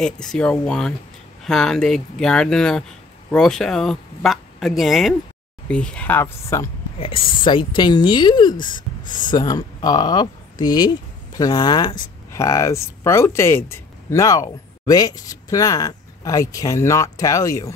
Hello, it's your one handed gardener Rochelle back again. We have some exciting news. Some of the plants has sprouted. No, which plant I cannot tell you.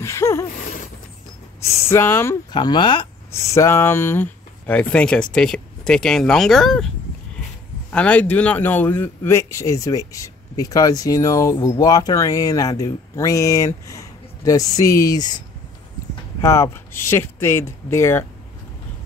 some come up, some I think it's taking longer and I do not know which is which because you know with watering and the rain the seas have shifted their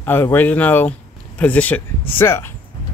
original position. So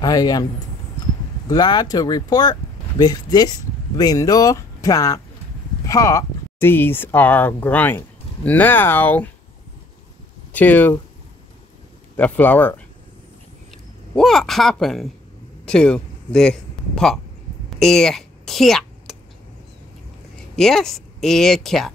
I am glad to report with this window plant pot these are growing. Now to the flower. What happened to this pot. A cat. Yes, a cat.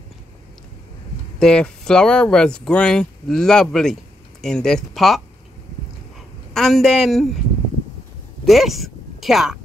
The flower was growing lovely in this pot. And then this cat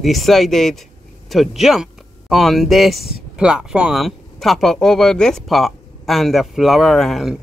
decided to jump on this platform, topple over this pot, and the flower and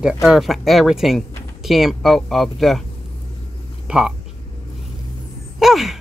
the earth and everything came out of the pot.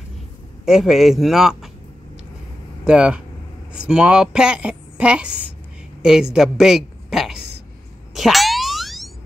if it is not the small pet pest, is the big pest. Cats.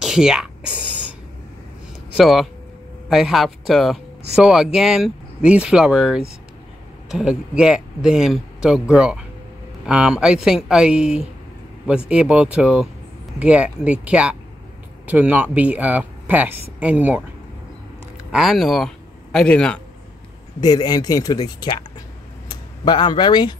Cats. So I have to sow again these flowers to get them to grow. Um, I think I was able to get the cat to not be a pest anymore. I know I did not did anything to the cat. But I'm very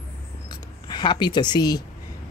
happy to see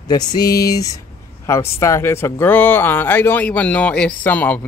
the seeds have started to grow. Uh, I don't even know if some of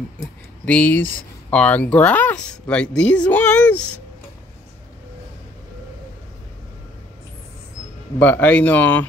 these are grass, like these ones. But I know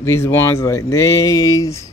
these ones like these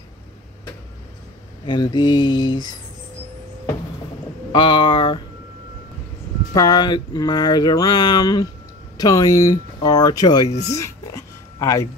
and these are Parmesan thyme or chives. I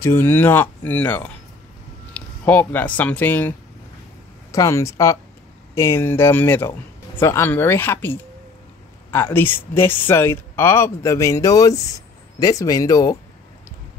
do not know. Hope that something comes up in the middle. So I'm very happy. At least this side of the windows, this window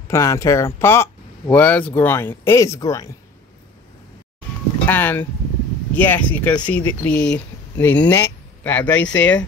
planter pot was growing, is growing. And yes, you can see the, the the net as they say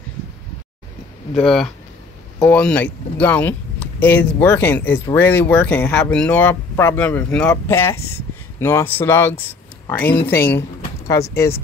the all night gown. Is working. It's really working. Having no problem with no pests no slugs or anything because it's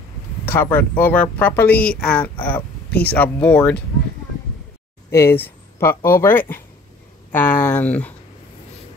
covered over properly and a piece of board is put over it. And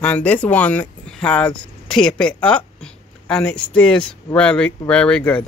and this one has tape it up and it stays very very good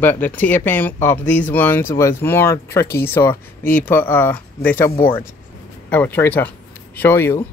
but the taping of these ones was more tricky so we put a little board. I will try to show you.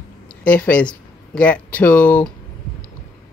If it get too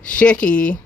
shaky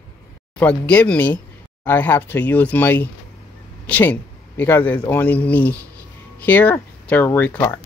forgive me I have to use my chin because it's only me here to record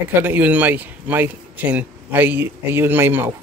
I couldn't use my my chin. I I used my mouth.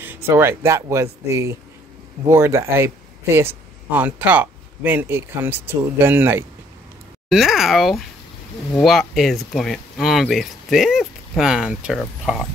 so right, that was the board that I placed on top when it comes to the night. Now, what is going on with this planter pot?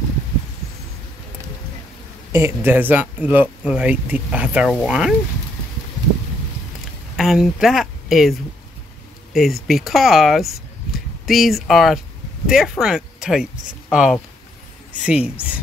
It doesn't look like the other one. And that is is because these are different types of seeds.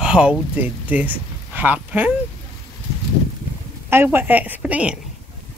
How did this happen? I will explain.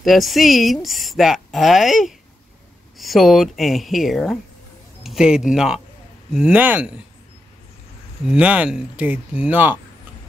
The seeds that I sowed in here did not, none, none did not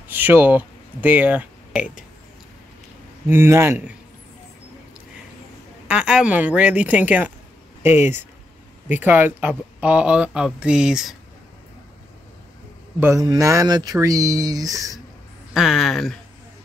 show their head. None. I, I'm really thinking is because of all of these banana trees and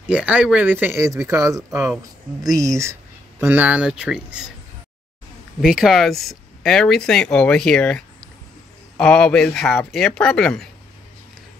yeah i really think it's because of these banana trees. Because everything over here always have a problem.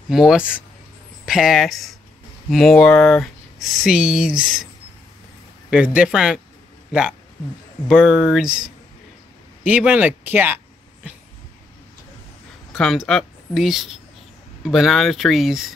More pests more seeds with different that birds even a cat comes up these banana trees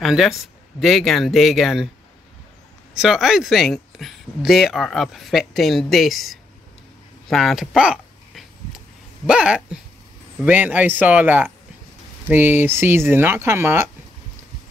and just dig and dig and so I think they are affecting this plant pot. But when I saw that the seeds did not come up,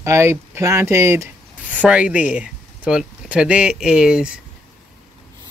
I planted Friday. So today is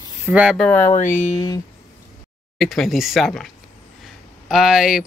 February 27th. I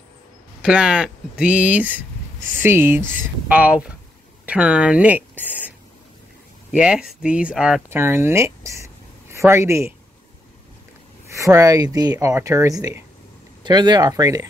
plant these seeds of turnips. Yes, these are turnips. Friday. Friday or Thursday. Thursday or Friday.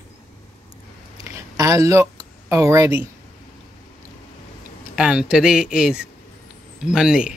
I look already. And today is Monday.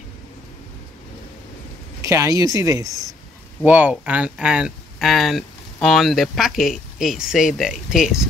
Can you see this? Wow, and and and on the packet it said that it takes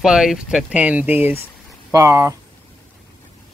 five to ten days for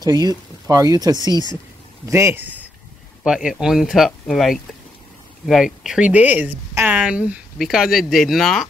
to you for you to see this. But it only took like like three days. And because it did not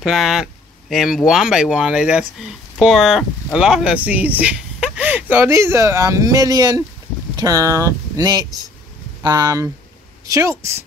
plant them one by one like just pour a lot of seeds. So these are a million turnips um shoots.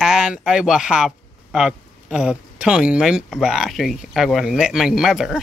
And I will have a, a ton my but actually I'm going to let my mother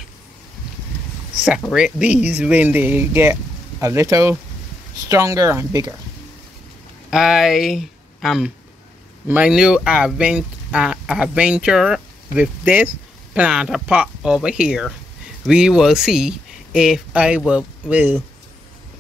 separate these when they get a little stronger and bigger. I am my new advent, uh, adventure with this planter pot over here. We will see if I will, will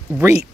reap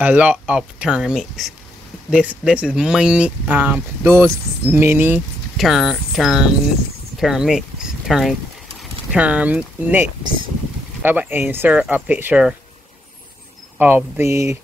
a lot of turnips. This this is mini um those mini term term turnips turn turnips. I will insert a picture of the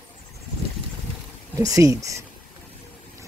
the seeds.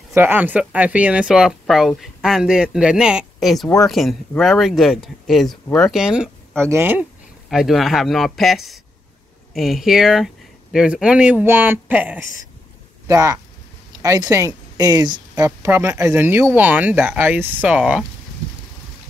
So I'm so I feeling so proud, and the the net is working very good. Is working again. I do not have no pests in here. There's only one pest that I think is a problem. Is a new one that I saw.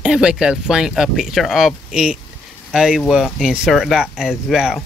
If I could find a picture of it, I will insert that as well.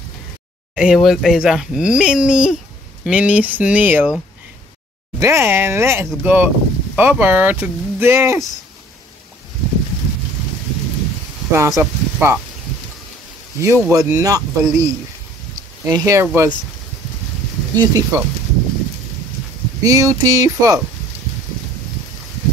It was is a mini mini snail. Then let's go over to this. Flower pot you would not believe. And here was beautiful. Beautiful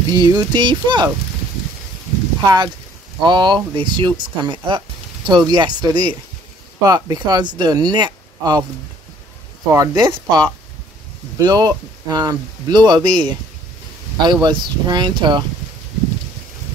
beautiful. Had all the shoots coming up till yesterday. But because the net of for this part blew um, blew away I was trying to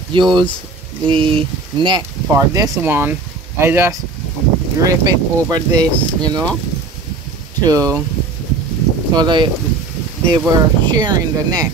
use the net for this one. I just drape it over this you know to so they they were sharing the net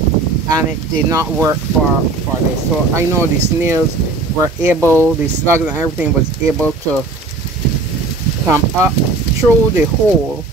and it did not work for for this so I know the snails were able the slugs and everything was able to come up through the hole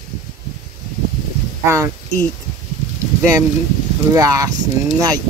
and eat them last night.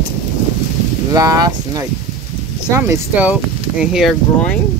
Last night. Some is still in here growing.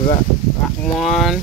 That, that one,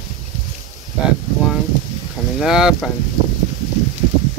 that one coming up and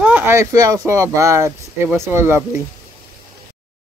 I felt so bad. It was so lovely.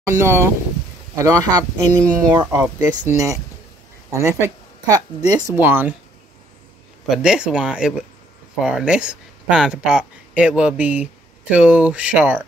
No, I don't have any more of this net. And if I cut this one for this one it for this plant pot it will be too short.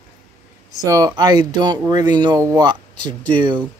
so I don't really know what to do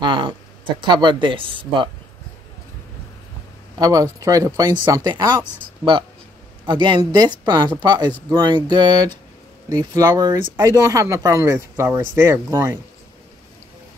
uh, to cover this but I will try to find something else but again this plant pot is growing good the flowers I don't have no problem with flowers they are growing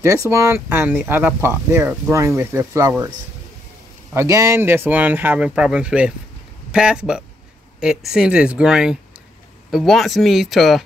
this one and the other pot, they're growing with the flowers. Again, this one having problems with pests, but it seems it's growing. It wants me to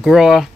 grow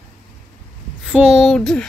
food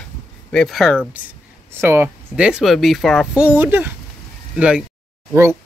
with herbs. So this will be for food, like root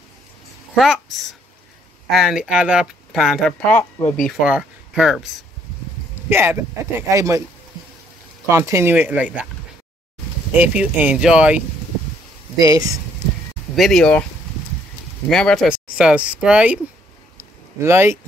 crops, and the other planter pot will be for herbs. Yeah, I think I might continue it like that. If you enjoy this video, remember to subscribe, like,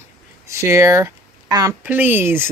share, and please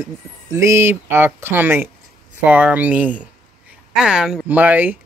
leave a comment for me. And my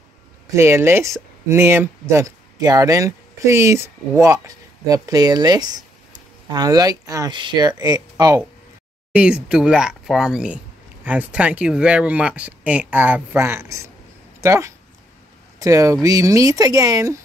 playlist named The Garden. Please watch the playlist and like and share it out. Please do that for me. And thank you very much in advance. So, till we meet again,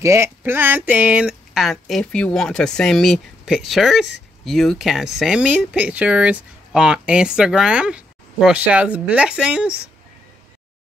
get planting. And if you want to send me pictures, you can send me pictures on Instagram. Rochelle's Blessings.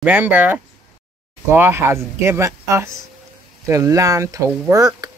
Remember, God has given us the land to work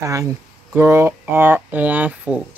and grow our own food.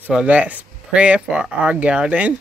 So let's pray for our garden,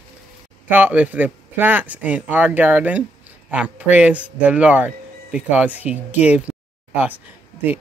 talk with the plants in our garden, and praise the Lord because He gave us the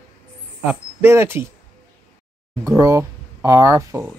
ability to grow our food.